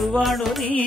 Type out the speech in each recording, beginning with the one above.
വധുവാണു നീ.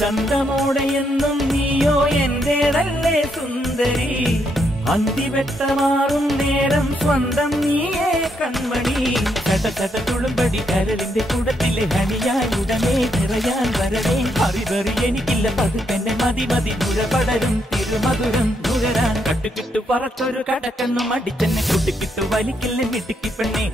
ചന്തമോടെ എന്നും നീയോ എന്റേതല്ലേ സുന്ദരി. അന്തിവെട്ടമാറും നേരം സ്വന്തം നീയേ കൺമണി. കടകട ചട തുളുമ്പടി കരളിന്റെ കുടത്തിലെ ഹണിയായി ഉടനെ നിറയാൻ വരവേ അറിവറി എനിക്കില്ല പതുക്കെന്നെ മതി മതി. നുഴപടരും തിരുമധുരം നുകരാൻ. കട്ടുകിട്ടു പറച്ചൊരു കടക്കണ്ണും അടിച്ചെന്നെ. കുട്ടിക്കിട്ടു വലിക്കില്ല മിടുക്കി പെണ്ണെ.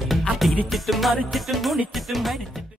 ആ തിരിച്ചിട്ടും മറിച്ചിട്ടും ഗുണിച്ചിട്ടും മരിച്ചിട്ടും